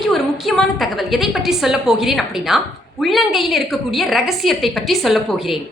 இன்னைக்கு ஒரு முக்கியமான தகவல். எதை பற்றி சொல்ல போகிறேன் அப்படின்னா உள்ளங்கையில் இருக்கக்கூடிய ரகசியத்தை பற்றி சொல்ல போகிறேன்.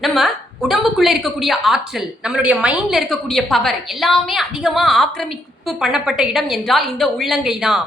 நம்ம உடம்புக்குள்ள இருக்கக்கூடிய ஆற்றல் நம்மளுடைய மைண்ட்ல இருக்கக்கூடிய பவர் எல்லாமே அதிகமா ஆக்கிரமிப்பு பண்ணப்பட்ட இடம் என்றால் இந்த உள்ளங்கை தான்.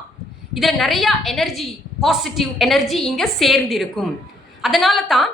இதுல நிறைய எனர்ஜி பாசிட்டிவ் எனர்ஜி இங்க சேர்ந்து இருக்கும் அதனால தான்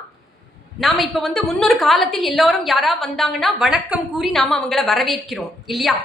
நாம இப்ப வந்து முன்னொரு காலத்தில் எல்லோரும் யாரா வந்தாங்கன்னா வணக்கம் கூறி நாம அவங்கள வரவேற்கிறோம் இல்லையா?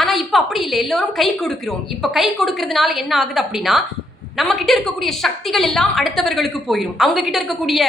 ஆனா இப்ப அப்படி இல்லை. எல்லோரும் கை கொடுக்கிறோம். இப்ப கை கொடுக்கறதுனால என்ன ஆகுது அப்படின்னா நம்ம கிட்ட இருக்கக்கூடிய சக்திகள் எல்லாம் அடுத்தவர்களுக்கு போயிடும் அவங்க கிட்ட இருக்கக்கூடிய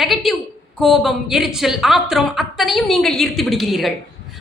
நெகட்டிவ் கோபம் எரிச்சல் ஆத்திரம் அத்தனையும் நீங்கள் ஈர்த்து விடுகிறீர்கள்.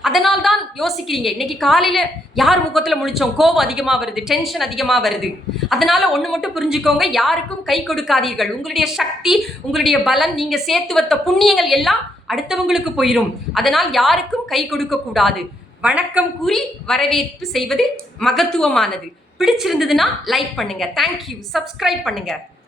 அதனால் தான் யோசிக்கிறீங்க இன்னைக்கு காலையில யார் முகத்துல முழிச்சோம்? கோபம் அதிகமா வருது டென்ஷன் அதிகமா வருது. அதனால ஒண்ணு மட்டும் புரிஞ்சுக்கோங்க யாருக்கும் கை கொடுக்காதீர்கள். உங்களுடைய சக்தி உங்களுடைய பலம் நீங்க சேர்த்து வைத்த புண்ணியங்கள் எல்லாம் அடுத்தவங்களுக்கு போயிடும் அதனால் யாருக்கும் கை கொடுக்க கூடாது வணக்கம் கூறி வரவேற்பு செய்வது மகத்துவமானது. பிடிச்சிருந்ததுன்னா லைக் பண்ணுங்க. தேங்க்யூ சப்ஸ்கிரைப் பண்ணுங்க.